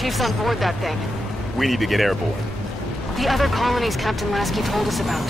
Chief's on board that thing. We need to get airborne. The other colonies Captain Lasky told us about.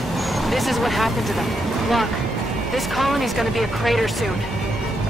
This is what happened to them. Look, this colony's gonna be a crater soon.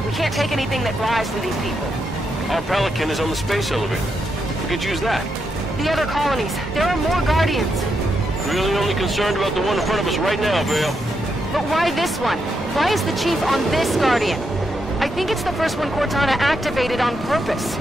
We can't take anything that flies from these people. Our Pelican is on the space elevator. We could use that. The other colonies, there are more Guardians. Really only concerned about the one in front of us right now, Vale. But why this one? Why is the Chief on this Guardian? I think it's the first one Cortana activated on purpose.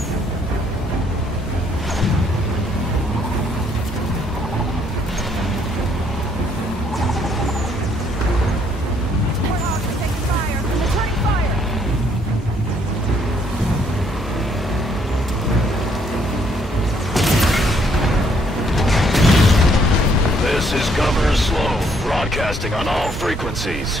Broadcasting on all frequencies.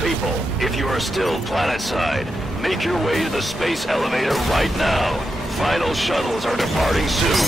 People, if you are still planetside, make your way to the space elevator right now. Final shuttles are departing soon,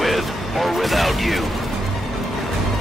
with or without you.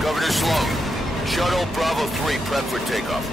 Governor Sloan, Shuttle Bravo 3 prep for takeoff.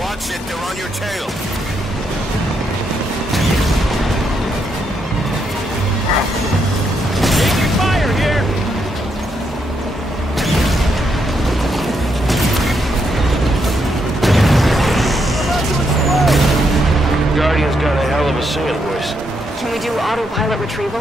Watch it, they're on your tail.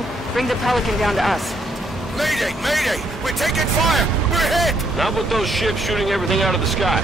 Autopilot? Bring the Pelican down to us. Mayday, mayday! We're taking fire! We're hit! Not with those ships shooting everything out of the sky.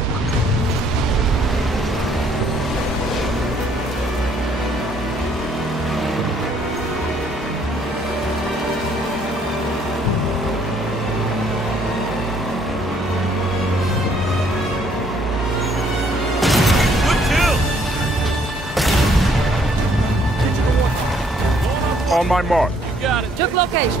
On my mark. Took location.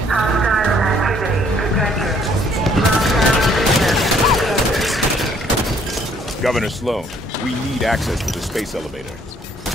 Governor Sloan, we need access to the space elevator.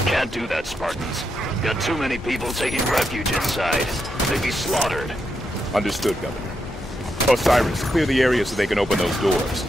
Can't do that, Spartans. Got too many people taking refuge inside. They'd be slaughtered. Understood, Governor. Osiris, clear the area so they can open those doors.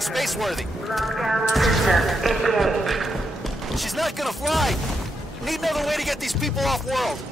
This spaceworthy. She's not gonna fly. Need another way to get these people off world.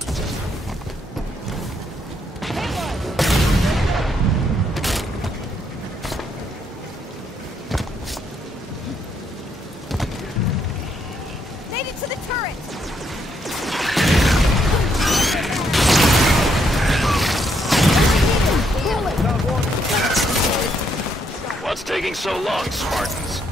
So long, Spartans?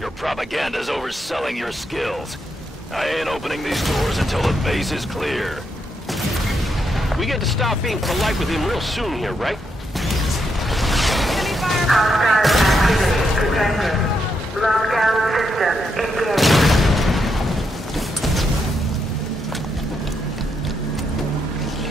Your propaganda's overselling your skills. I ain't opening these doors until the base is clear. We get to stop being polite with him real soon here, right? Enemy fire! Lockdown system engaged.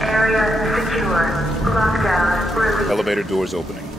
Area secure. Lockdown. Elevator doors opening.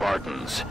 Spartans,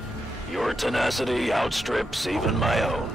your tenacity outstrips even my own.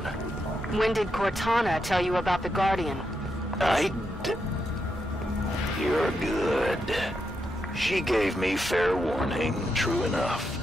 When did Cortana tell you about the Guardian? I d- You're good. She gave me fair warning, true enough.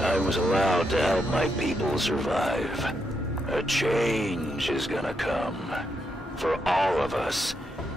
I was allowed to help my people survive. A change is gonna come. For all of us,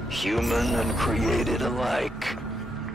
human and created alike.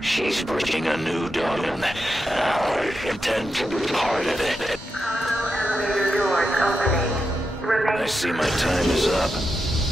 She's bringing a new dawn. I intend to be part of it. Elevator doors opening. I see my time is up.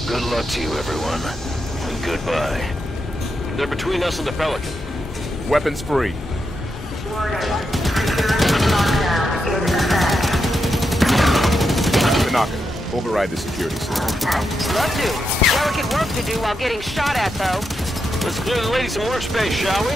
Good luck to you, everyone. And goodbye. They're between us and the Pelican. Weapons free. warning. Security lockdown in effect. Tanaka, override the security system. Love to. Delicate work to do while getting shot at, though. Let's clear the lady some workspace, shall we?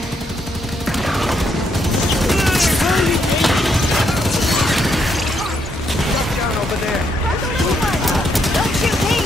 Don't shoot me!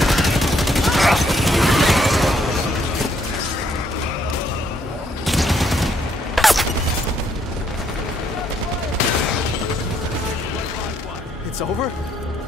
It's over?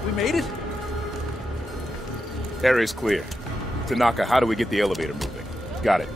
We made it? Area's clear. Tanaka, how do we get the elevator moving? Got it.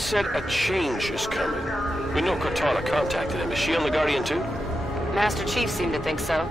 Said a change is coming. We know Cortana contacted him. Is she on the Guardian too? Master Chief seemed to think so.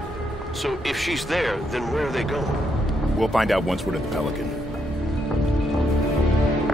So if she's there, then where are they going? We'll find out once we're at the Pelican.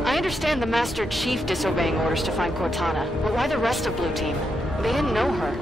I understand the Master Chief disobeying orders to find Cortana, but why the rest of Blue Team? They didn't know her.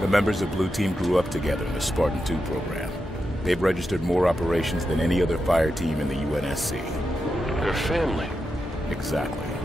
The members of Blue Team grew up together in the Spartan 2 program. They've registered more operations than any other fire team in the UNSC. Her family. Exactly.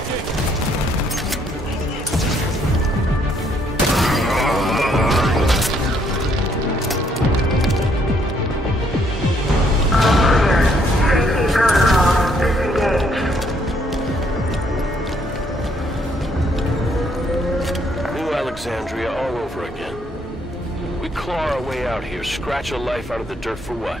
Alexandria all over again. We claw our way out here, scratch a life out of the dirt for what?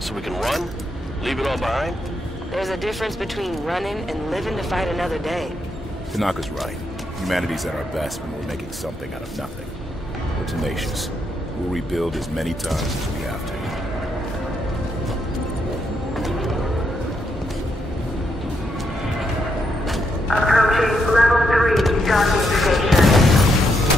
So we can run? Leave it all behind? There's a difference between running and living to fight another day. Tanaka's right. Humanity's at our best when we're making something out of nothing. We're tenacious. We'll rebuild as many times as we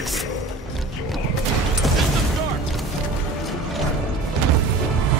Thanks.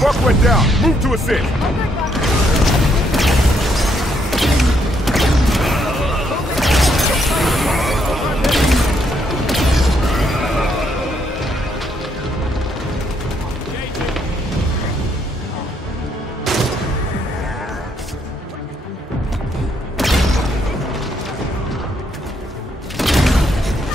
Buck went down. Move to assist.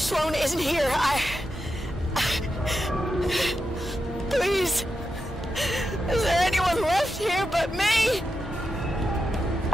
Sloan isn't here. I... Please. Is there anyone left here but me?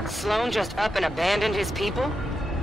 Sloan just up and abandoned his people?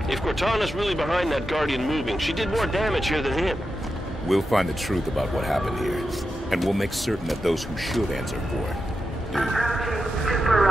If Cortana's really behind that Guardian moving, she did more damage here than him. We'll find the truth about what happened here, and we'll make certain that those who should answer for it do. Super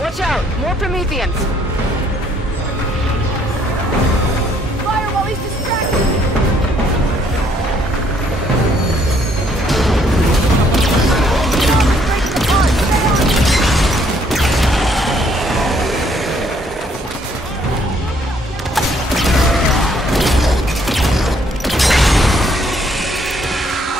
Watch out! More Prometheans!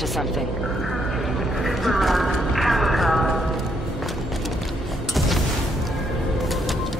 To something.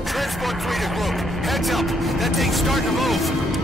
Transport 3 to group. Heads up. That thing's starting to move.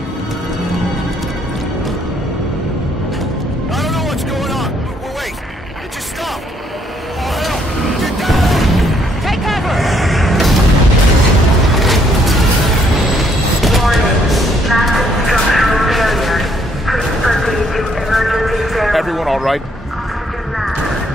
Emergency service. Everyone all right?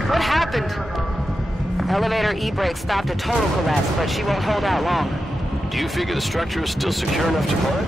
What happened? Elevator E-brake stopped a total collapse, but she won't hold out long. Do you figure the structure is still secure enough to climb?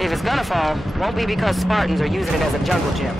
If it's gonna fall, won't be because Spartans are using it as a jungle gym.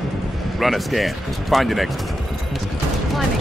Run a scan. Find an exit. Climbing.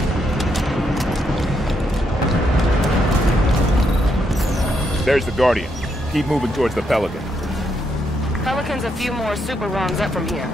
There's the Guardian. Keep moving towards the Pelican. Pelican's a few more super rungs up from here.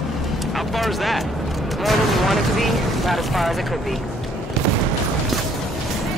How far is that? More than you want it to be, about as far as it could be.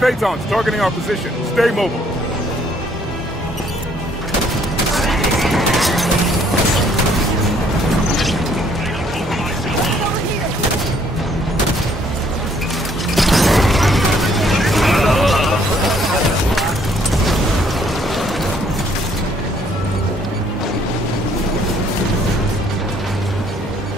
Phaeton's targeting our position. Stay mobile.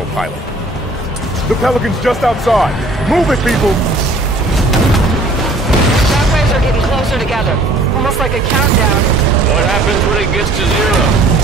Autopilot. The Pelican's just outside. Move it, people! Shockwaves are getting closer together. Almost like a countdown. What happens when it gets to zero?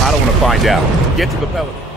I don't want to find out. Get to the Pelican.